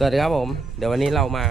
สวัสดีครับผม เดี๋ยววันนี้เรามา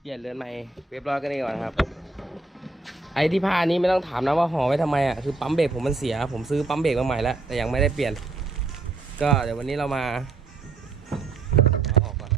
เปลี่ยนเรือนใหม่เรียบร้อยกันดีก่อนครับ ไอ้ที่ผ้านี้ไม่ต้องถามนะว่าห่อไว้ทำไมอะคือปั๊มเบรกผมมันเสีย ผมซื้อปั๊มเบรกมาใหม่แล้วแต่ยังไม่ได้เปลี่ยน ก็เดี๋ยววันนี้เรามาเอาออกก่อน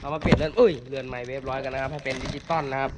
เรามาเปลี่ยนเรือนอุ้ยเรือนใหม่เรียบร้อยกันนะครับให้เป็นดิจิตอลนะครับ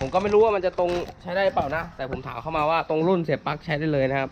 ผมก็ไม่รู้ว่ามันจะตรงใช้ได้เปล่านะ แต่ผมถามเข้ามาว่าตรงรุ่นเสียบปลั๊กใช้ได้เลยนะครับ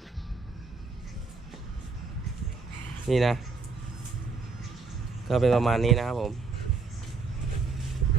นี่นะ ก็เป็นประมาณนี้นะครับผม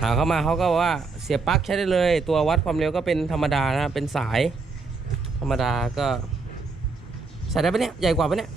ถามเข้ามาเขาก็บอกว่าเสียบปลั๊กใช้ได้เลย ตัววัดความเร็วก็เป็นธรรมดานะครับเป็นสาย ธรรมดาก็ใส่ได้ปะเนี่ยใหญ่กว่าปะเนี่ย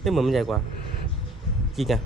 ไม่เหมือนมันใหญ่กว่าจริงอะ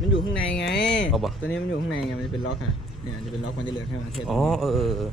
มันอยู่ข้างในไงเอาบ่ ตัวนี้มันอยู่ข้างในไงมันจะเป็นล็อกอะเนี่ยจะเป็นล็อกมันจะเหลือแค่มาเทสอ๋อเออเออเออ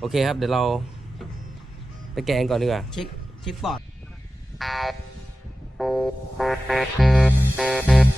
โอเคครับ เดี๋ยวเรา ไปแกงก่อนดีกว่า เช็คเช็คบอร์ด Welcome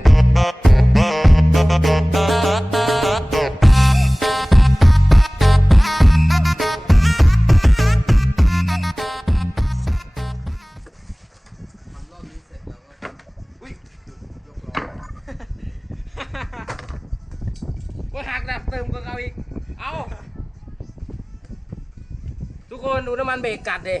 กคนดูน้ำมันเบรกกัดเลย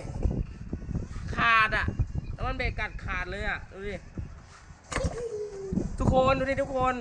ขาดอะน้ำมันเบรกกัดขาดเลยอะดูดิทุกคนดูดิทุกคน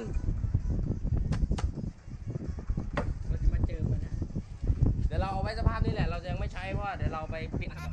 มันจะมาเจอมันนะเดี๋ยวเราเอาไว้สภาพนี้แหละ เราจะยังไม่ใช้เพราะว่าเดี๋ยวเราไปปิดกับ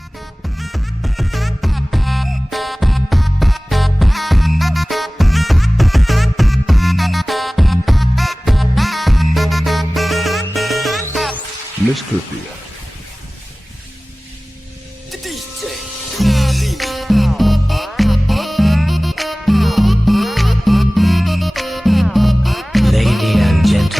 Mr. Fear. Lady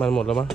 มันหมดแล้วมั้ง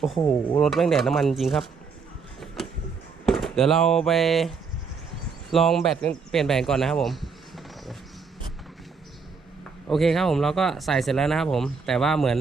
โอ้โห รถแม่งแดดน้ำมันจริงครับ เดี๋ยวเราไปลองแบตเปลี่ยนแบตก่อนนะครับผม โอเคครับผมเราก็ใส่เสร็จแล้วนะครับผม แต่ว่าเหมือน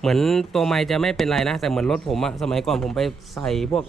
เหมือนตัวไม้จะไม่เป็นไรนะ แต่เหมือนรถผมอะสมัยก่อนผมไปใส่พวก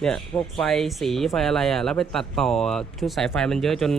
เนี่ยพวกไฟสีไฟอะไรอะแล้วไปตัดต่อชุดสายไฟมันเยอะจน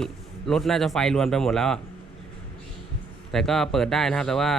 รถน่าจะไฟรวนไปหมดแล้วอะ แต่ก็เปิดได้นะครับ แต่ว่า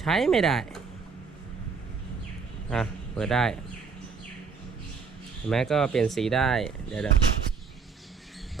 ใช้ไม่ได้ อะ เปิดได้ เห็นไหมก็เปลี่ยนสีได้ เดี๋ยวเดี๋ยว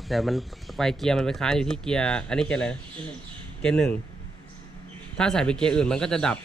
แต่มันไฟเกียร์มันไปค้างอยู่ที่เกียร์ อันนี้เกียร์อะไรนะเกียร์หนึ่ง ถ้าใส่ไปเกียร์อื่นมันก็จะดับ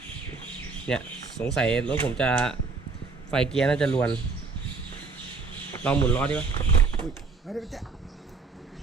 เนี่ยสงสัยรถผมจะไฟเกียร์น่าจะรวน ลองหมุนล้อดิวะ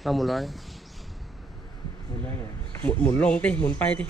ลองหมุนล้อดิ หมุนได้ไงหมุนหมุนลงติหมุนไปติ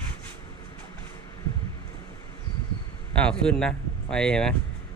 อ้าวขึ้นนะไฟเห็นไหม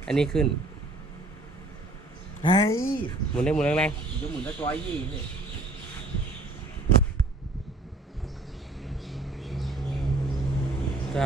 อันนี้ขึ้นเฮ้ยหมุนได้หมุนแรงจะหมุนสักร้อยยี่นี่ๆก็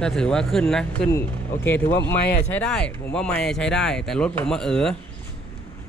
ก็ถือว่าขึ้นนะ ขึ้น โอเค ถือว่าไม่อะใช้ได้ ผมว่าไม่อะใช้ได้ แต่รถผมมาเออ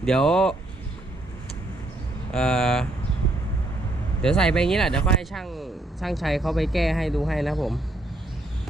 เดี๋ยว เอ่อ เดี๋ยวใส่ไปอย่างนี้แหละเดี๋ยวค่อยให้ช่างช่างชัยเขาไปแก้ให้ดูให้นะผม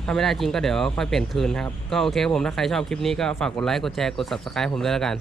ถ้าไม่ได้จริงก็เดี๋ยวค่อยเปลี่ยนคืนครับ ก็โอเคผมถ้าใครชอบคลิปนี้ก็ฝากกดไลค์กดแชร์กด subscribe ผมด้วยแล้วกัน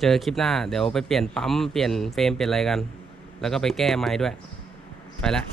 เจอคลิปหน้าเดี๋ยวไปเปลี่ยนปั๊มเปลี่ยนเฟรมเปลี่ยนอะไรกัน แล้วก็ไปแก้ไม้ด้วย ไปละ